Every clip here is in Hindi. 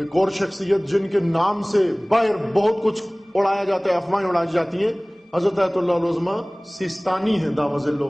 एक और शख्सियत जिनके नाम से बाहर बहुत कुछ उड़ाया जाता है, अफवाहें उड़ाई जाती हैं। हज़रत अतुल्लाजमा सिस्तानी है दावजिल्लो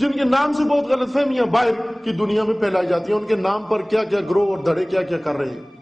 जिनके नाम से बहुत गलत फहमियाँ बाहर की दुनिया में फैलाई जाती हैं। उनके नाम पर क्या क्या ग्रोह और धड़े क्या क्या कर रहे हैं।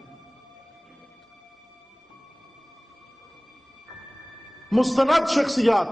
मुस्तनद शख्सियात,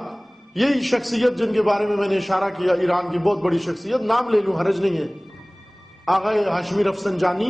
यही शख्सियत जिनके बारे में मैंने इशारा किया, ईरान की बहुत बड़ी शख्सियत, नाम ले लू, हरज नहीं है। आगा हाशमी रफसंजानी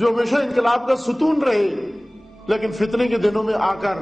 जो हमेशा इनकलाब का सुतून रहे, लेकिन फितने के दिनों में आकर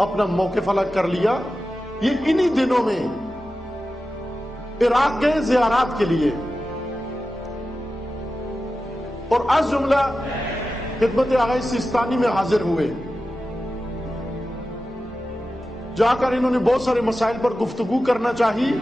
अपना मौके फलक कर लिया। ये इन्हीं दिनों में इराक गए जियारात के लिए। और आज जुमला खिदमत आगाई सिस्तानी में हाजिर हुए। जाकर इन्होंने बहुत सारे मसाइल पर गुफ्तगु करना चाहिए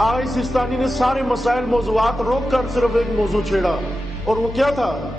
आगाई सिस्तानी ने सारे मसाइल, मौजूद रोक कर सिर्फ़ एक मौजू छेड़ा। और वो क्या था?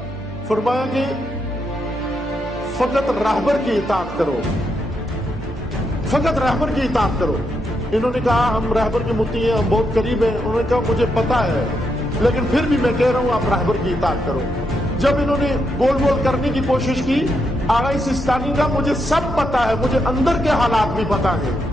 फरमाया कि फकत राहबर की इतात करो। फकत रहबर की इतात करो। इन्होंने कहा, हम रहबर के मुती हैं, हम बहुत करीब हैं। उन्होंने कहा, मुझे पता है, लेकिन फिर भी मैं कह रहा हूँ, आप राहबर की इतात करो। जब इन्होंने गोल मोल करने की कोशिश की आगाई सिस्तानी का, मुझे सब पता है, मुझे अंदर के हालात भी पता है।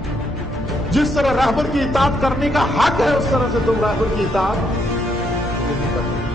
जिस तरह राहबर की इतात करने का हक है, उस तरह से तुम राहबर की इतात नहीं करते।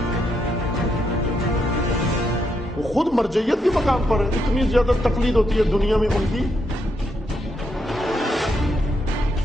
वो खुद मरजैयत के मकाम पर। है इतनी ज़्यादा तकलीद होती है दुनिया में उनकी।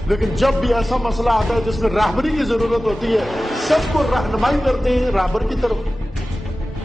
लेकिन जब भी ऐसा मसला आता है जिसमें राहबरी की ज़रूरत होती है, सबको रहनुमाई करते हैं राहबर की तरफ़।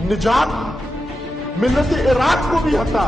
निजात, मिलत इराक को भी हटा।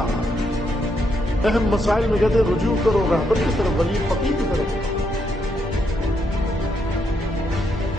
अहम मसाइल में कहते रुजू करो रहबर की तरफ़ वली फकीर की तरफ़।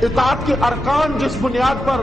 इतात के अरकान जिस बुनियाद पर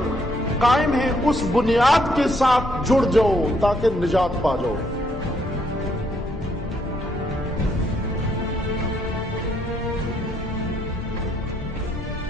कायम है उस बुनियाद के साथ जुड़ जाओ, ताकि निजात पा जाओ।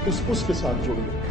उस उसके साथ जुड़ जाओ।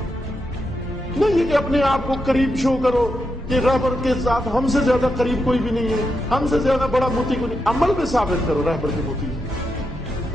नहीं कि अपने आप को करीब शो करो, कि रहबर के साथ हमसे ज़्यादा करीब कोई भी नहीं है, हमसे ज़्यादा बड़ा मोती को नहीं। अमल में साबित करो रहबर के मोती।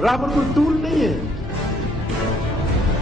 रहबर कोई टूल नहीं है।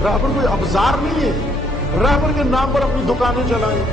रहबर कोई अवजार नहीं है। रहबर के नाम पर अपनी दुकानें चलाएँ।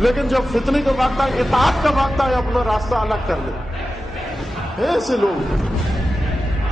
लेकिन जब फितने का वक्त आए इतात का वक्त आए अपना रास्ता अलग कर ले। ऐसे लोग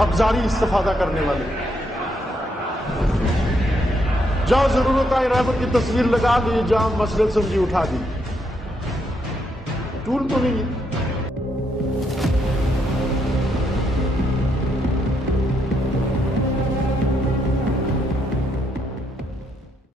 अफजारी इस्तेफादा करने वाले। जहाँ ज़रूरत आई रहबर की तस्वीर लगा ली जहाँ मसले समझी उठा दी। टूल तो नहीं